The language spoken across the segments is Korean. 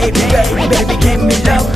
baby, baby, baby, give me love.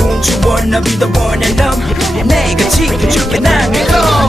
Won't you wanna be the one and love? 내가 지켜줄게 난 love.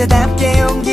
จะตามเกม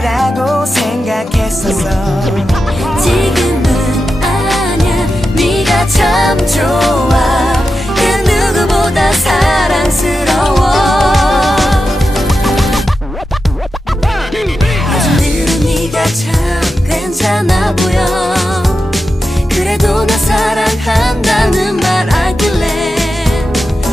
이유라고 생각했었어? 지금은 아냐 네가 참 좋아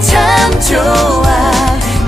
참 좋아.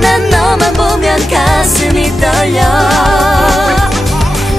난 너만 보면 가슴이 떨려.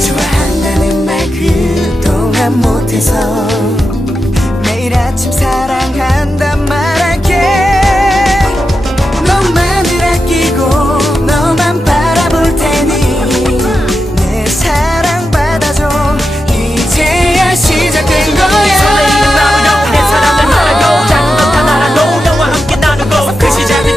좋아한다는 말 그동안 못해서.